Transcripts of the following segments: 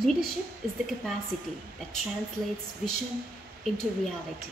Leadership is the capacity that translates vision into reality.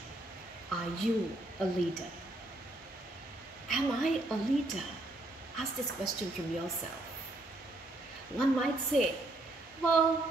Are you a leader? Am I a leader? Ask this question from yourself. One might say, Well,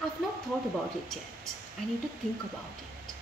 I've not thought about it yet. I need to think about it.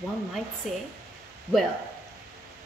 One might say, Well,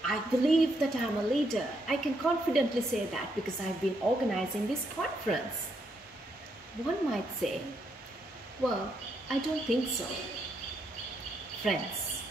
I believe that I'm a leader. I can confidently say that because I've been organizing this conference. One might say, Well, I don't think so. Friends,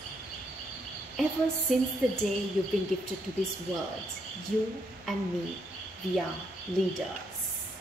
ever since the day you've been gifted to this world, you and me, we are leaders.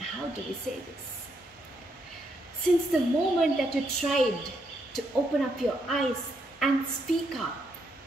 How do we say this? Since the moment that you tried to open up your eyes and speak up,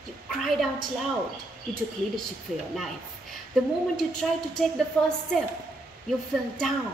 you cried out loud. You took leadership for your life. The moment you tried to take the first step, you fell down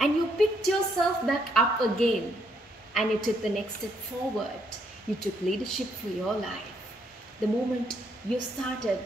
and you picked yourself back up again and you took the next step forward. You took leadership for your life. The moment you started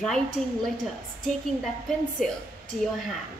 writing letters, taking that pencil to your hand,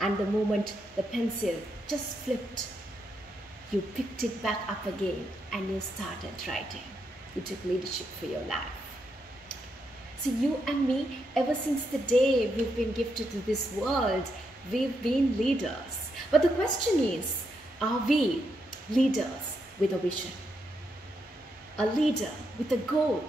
and the moment the pencil just flipped, you picked it back up again and you started writing. You took leadership for your life. So, you and me, ever since the day we've been gifted to this world, we've been leaders. But the question is are we leaders with a vision? A leader with a goal?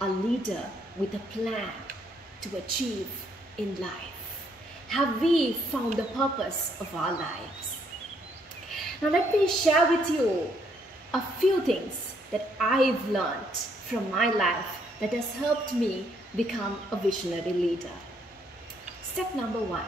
A leader with a plan to achieve in life? Have we found the purpose of our lives? Now, let me share with you a few things that I've learned from my life that has helped me become a visionary leader. Step number one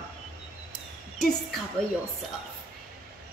discover yourself.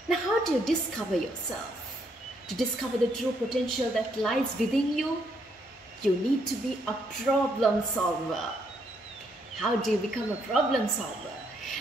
Now, how do you discover yourself? To discover the true potential that lies within you, you need to be a problem solver. How do you become a problem solver?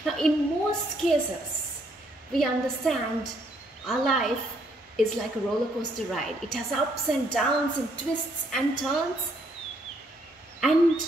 Now, in most cases, we understand our life is like a roller coaster ride. It has ups and downs and twists and turns. And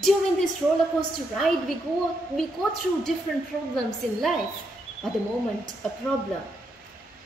during this roller coaster ride, we go, we go through different problems in life. But the moment a problem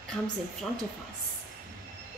comes in front of us,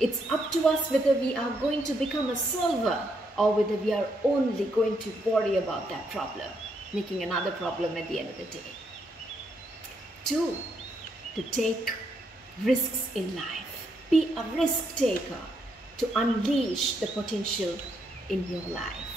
it's up to us whether we are going to become a solver or whether we are only going to worry about that problem, making another problem at the end of the day. Two, to take risks in life. Be a risk taker to unleash the potential in your life.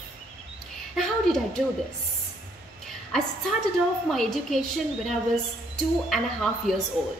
Now, how did I do this? I started off my education when I was two and a half years old.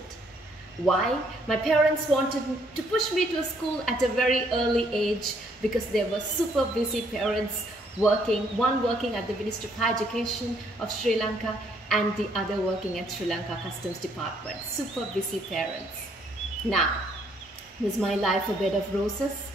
Why? My parents wanted to push me to school at a very early age because they were super busy parents working, one working at the Ministry of Higher Education of Sri Lanka and the other working at Sri Lanka Customs Department. Super busy parents. Now, was my life a bed of roses?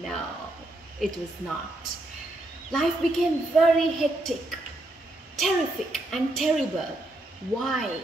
No, it was not. Life became very hectic, terrific, and terrible. Why?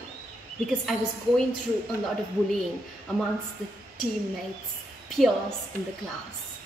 Because I was going through a lot of bullying amongst the teammates, peers in the class.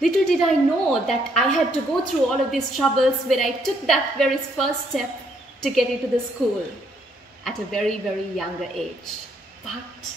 Little did I know that I had to go through all of these troubles when I took that very first step to get into the school at a very, very younger age. But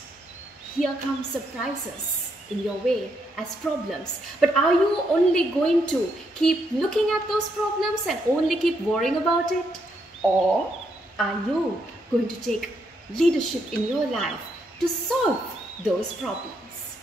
here come surprises in your way as problems. But are you only going to keep looking at those problems and only keep worrying about it? Or are you going to take leadership in your life to solve those problems?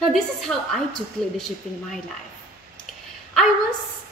Now, this is how I took leadership in my life. I was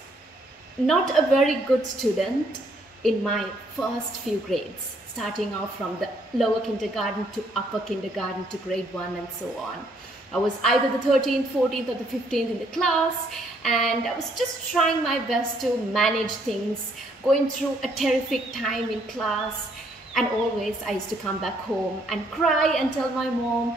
not a very good student in my first few grades, starting off from the lower kindergarten to upper kindergarten to grade one and so on. I was either the 13th, 14th or the 15th in the class and I was just trying my best to manage things, going through a terrific time in class and always I used to come back home and cry and tell my mom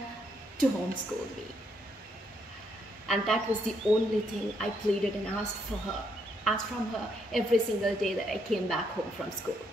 to homeschool me. And that was the only thing I pleaded and asked for her, asked from her every single day that I came back home from school.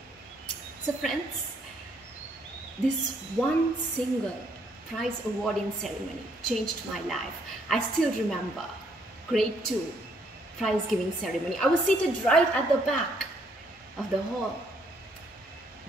So friends, this one single prize awarding ceremony changed my life. I still remember grade two prize giving ceremony. I was seated right at the back of the hall,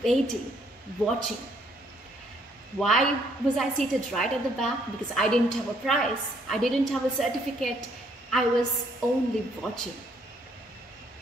waiting, watching. Why was I seated right at the back? Because I didn't have a prize. I didn't have a certificate. I was only watching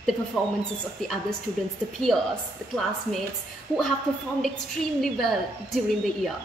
the performances of the other students, the peers, the classmates who have performed extremely well during the year.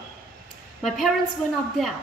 My parents were not there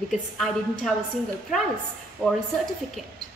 because I didn't have a single prize or a certificate.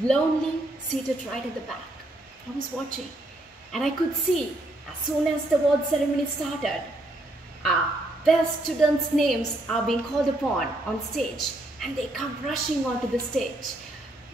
Lonely, seated right at the back. I was watching and I could see as soon as the award ceremony started, ah, our best students' names are being called upon on stage and they come rushing onto the stage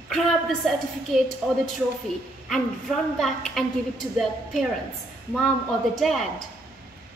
grab the certificate or the trophy and run back and give it to their parents, mom or the dad.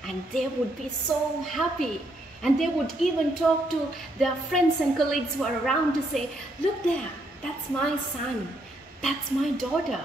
And they would be so happy. And they would even talk to their friends and colleagues who are around to say, look there, that's my son, that's my daughter.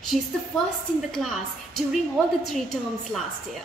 She's the first in the class during all the three terms last year.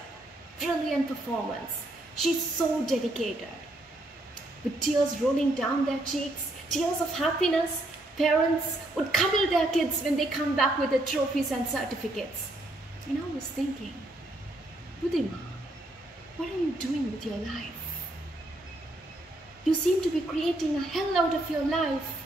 Brilliant performance. She's so dedicated. With tears rolling down their cheeks, tears of happiness, Parents would cuddle their kids when they come back with their trophies and certificates. And I was thinking, Buddhima, what are you doing with your life? You seem to be creating a hell out of your life,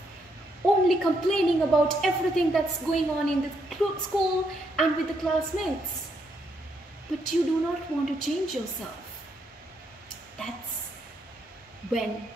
only complaining about everything that's going on in the school and with the classmates. But you do not want to change yourself. That's when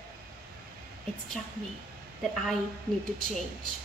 it struck me that I need to change.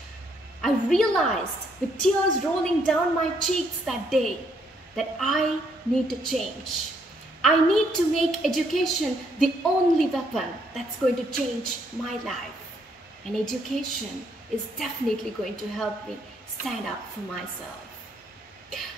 I realized with tears rolling down my cheeks that day that I need to change. I need to make education the only weapon that's going to change my life. And education is definitely going to help me stand up for myself.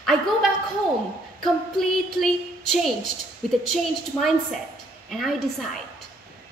I go back home completely changed with a changed mindset and I decide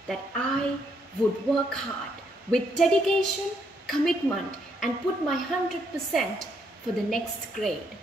that I would work hard with dedication, commitment, and put my 100% for the next grade.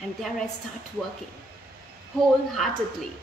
And there I start working wholeheartedly.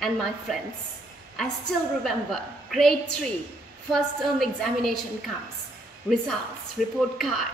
And my friends, I still remember grade 3, first term examination comes, results, report card,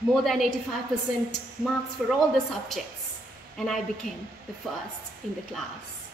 more than 85% marks for all the subjects. And I became the first in the class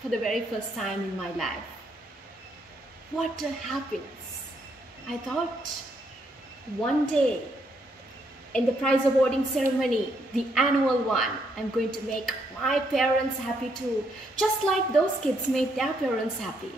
for the very first time in my life. What a happiness. I thought one day in the prize awarding ceremony, the annual one, I'm going to make my parents happy too. Just like those kids made their parents happy.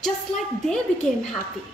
Just like they became happy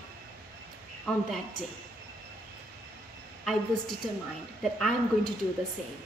on that day. I was determined that I'm going to do the same.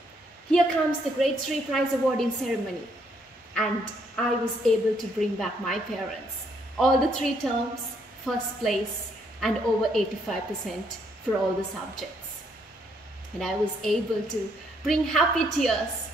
Here comes the Grade 3 prize awarding ceremony. And I was able to bring back my parents all the three terms, first place, and over 85% for all the subjects. And I was able to bring happy tears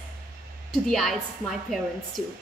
to the eyes of my parents too.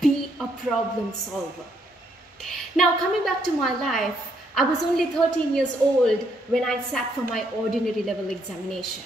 Be a problem solver. Now coming back to my life, I was only 13 years old when I sat for my ordinary level examination.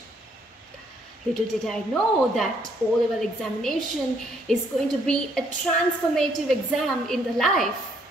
Little did I know that O-level examination is going to be a transformative exam in the life.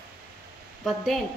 But then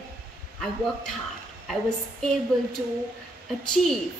I worked hard. I was able to achieve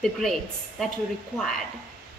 the grades that were required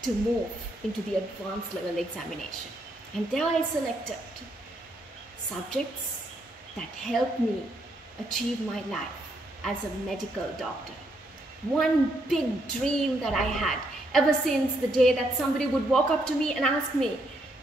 to move into the advanced level examination. And there I selected subjects that helped me achieve my life as a medical doctor one big dream that I had ever since the day that somebody would walk up to me and ask me,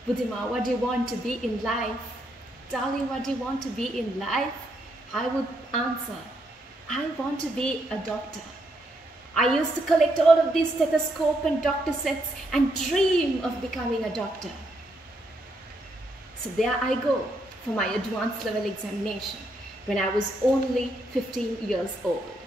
Buddhima, what do you want to be in life? Darling, what do you want to be in life? I would answer, I want to be a doctor. I used to collect all of these stethoscope and doctor sets and dream of becoming a doctor. So there I go for my advanced level examination when I was only 15 years old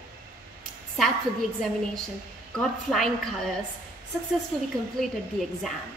sat for the examination, got flying colors, successfully completed the exam.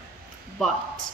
But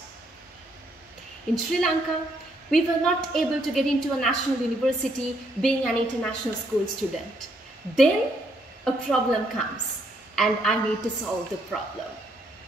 in Sri Lanka, we were not able to get into a national university being an international school student. Then a problem comes and I need to solve the problem.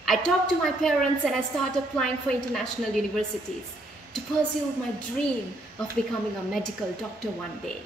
I talked to my parents and I started applying for international universities to pursue my dream of becoming a medical doctor one day.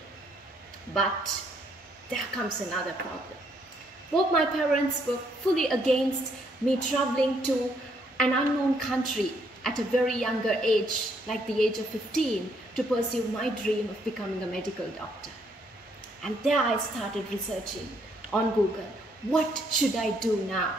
But there comes another problem. Both my parents were fully against me traveling to an unknown country at a very younger age, like the age of 15, to pursue my dream of becoming a medical doctor. And there I started researching on Google, what should I do now?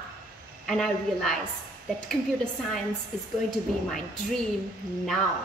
And I realized that computer science is going to be my dream now.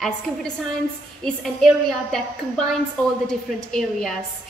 As computer science is an area that combines all the different areas,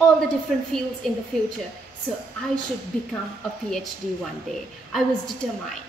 all the different fields in the future. So I should become a PhD one day. I was determined.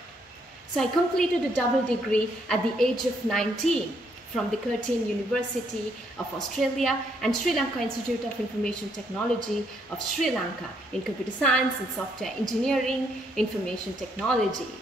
So I completed a double degree at the age of 19 from the Curtin University of Australia and Sri Lanka Institute of Information Technology of Sri Lanka in computer science and software engineering, information technology.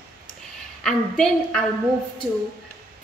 And then I moved to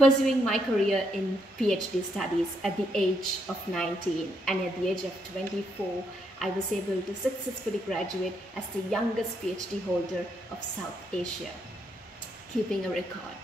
pursuing my career in PhD studies at the age of 19 and at the age of 24 I was able to successfully graduate as the youngest PhD holder of South Asia, keeping a record.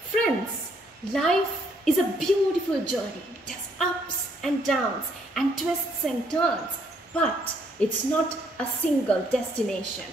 Friends, life is a beautiful journey. It has ups and downs and twists and turns, but it's not a single destination.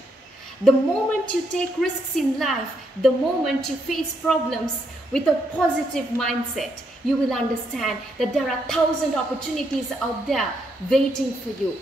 The moment you take risks in life, the moment you face problems with a positive mindset, you will understand that there are thousand opportunities out there waiting for you.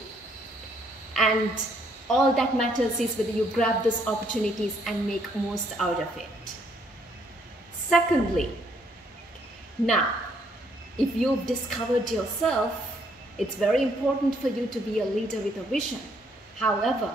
And all that matters is whether you grab those opportunities and make most out of it. Secondly, now, if you've discovered yourself, it's very important for you to be a leader with a vision. However,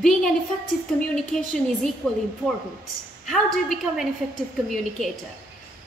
being an effective communication is equally important. How do you become an effective communicator?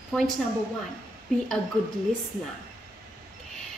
Point number one, be a good listener.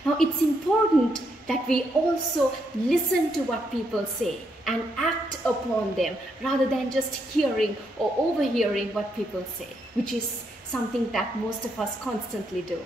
Now it's important that we also listen to what people say and act upon them rather than just hearing or overhearing what people say, which is something that most of us constantly do.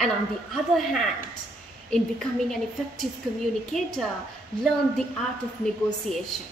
And on the other hand, in becoming an effective communicator, learn the art of negotiation.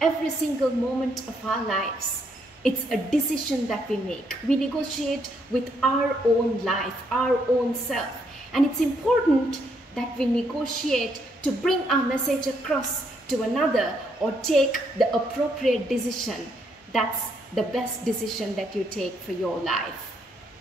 Every single moment of our lives, it's a decision that we make. We negotiate with our own life, our own self. And it's important that we negotiate to bring our message across to another or take the appropriate decision. That's the best decision that you take for your life,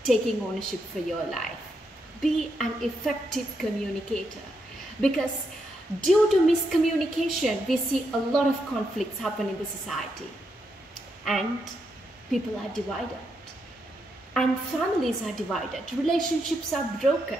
taking ownership for your life be an effective communicator. Because due to miscommunication we see a lot of conflicts happen in the society. And people are divided. And families are divided. Relationships are broken.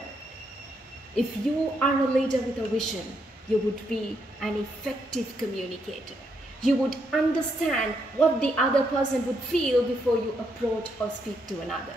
If you are a leader with a vision you would be an effective communicator. You would understand what the other person would feel before you approach or speak to another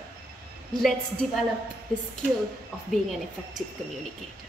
Let's develop the skill of being an effective communicator.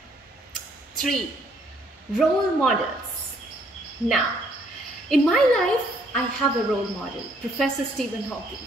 Three, role models. Now, in my life, I have a role model, Professor Stephen Hawking.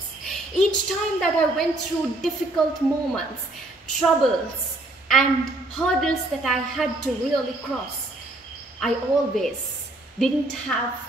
Each time that I went through difficult moments, troubles, and hurdles that I had to really cross, I always didn't have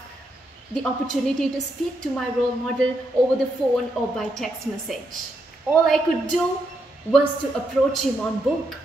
the opportunity to speak to my role model over the phone or by text message. All I could do was to approach him on book.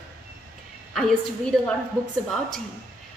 I used to read a lot of books about him.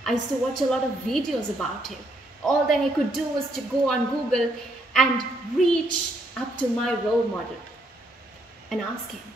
I used to watch a lot of videos about him. All that I could do was to go on Google and reach up to my role model and ask him,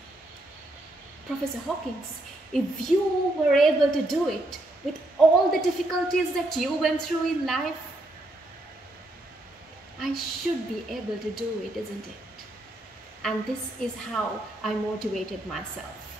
Professor Hawkins, if you were able to do it with all the difficulties that you went through in life, I should be able to do it, isn't it? And this is how I motivated myself.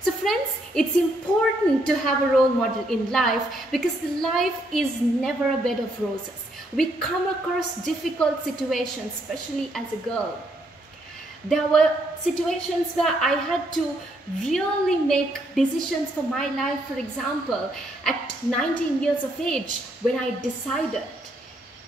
So friends, it's important to have a role model in life because life is never a bed of roses. We come across difficult situations, especially as a girl. There were situations where I had to really make decisions for my life. For example, at 19 years of age, when I decided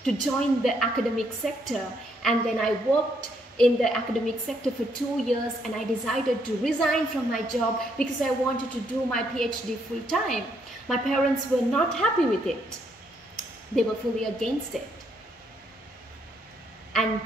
to join the academic sector and then I worked in the academic sector for two years and I decided to resign from my job because I wanted to do my PhD full time. My parents were not happy with it. They were fully against it. And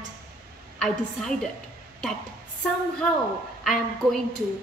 I decided that somehow I am going to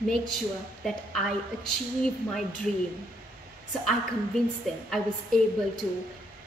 make sure that I achieve my dream. So I convinced them. I was able to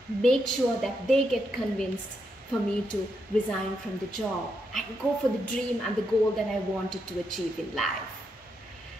make sure that they get convinced for me to resign from the job and go for the dream and the goal that I wanted to achieve in life.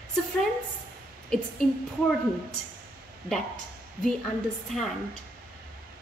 So, friends, it's important that we understand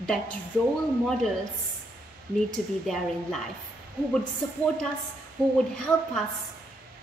that role models need to be there in life who would support us, who would help us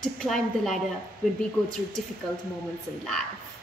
to climb the ladder when we go through difficult moments in life.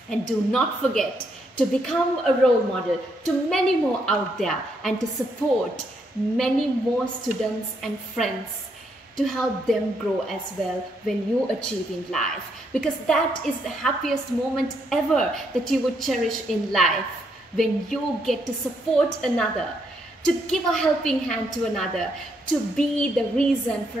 And do not forget to become a role model to many more out there and to support many more students and friends to help them grow as well when you achieve in life. Because that is the happiest moment ever that you would cherish in life when you get to support another to give a helping hand to another to be the reason for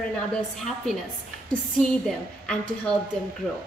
another's happiness to see them and to help them grow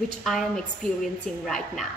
which i am experiencing right now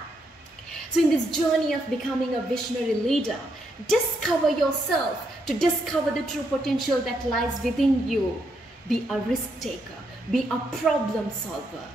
so in this journey of becoming a visionary leader, discover yourself to discover the true potential that lies within you. Be a risk taker, be a problem solver,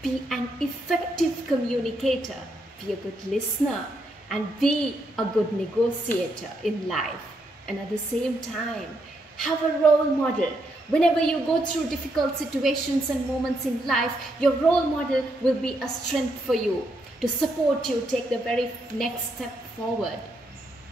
be an effective communicator, be a good listener, and be a good negotiator in life. And at the same time, have a role model. Whenever you go through difficult situations and moments in life, your role model will be a strength for you to support you take the very next step forward.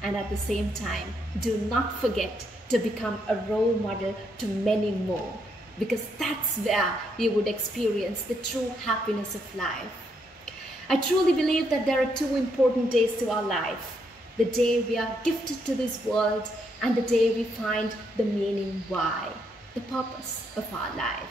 And at the same time, do not forget to become a role model to many more because that's where you would experience the true happiness of life. I truly believe that there are two important days to our life. The day we are gifted to this world and the day we find the meaning why, the purpose of our life.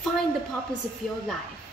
Find the purpose of your life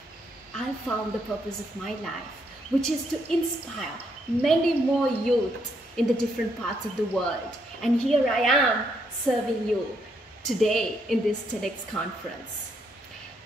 I found the purpose of my life, which is to inspire many more youth in the different parts of the world. And here I am serving you today in this TEDx conference.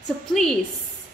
So please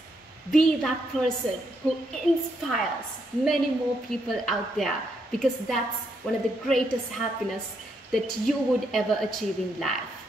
be that person who inspires many more people out there because that's one of the greatest happiness that you would ever achieve in life.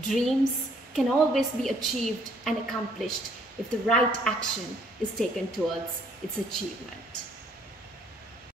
Dreams can always be achieved and accomplished if the right action is taken towards its achievement.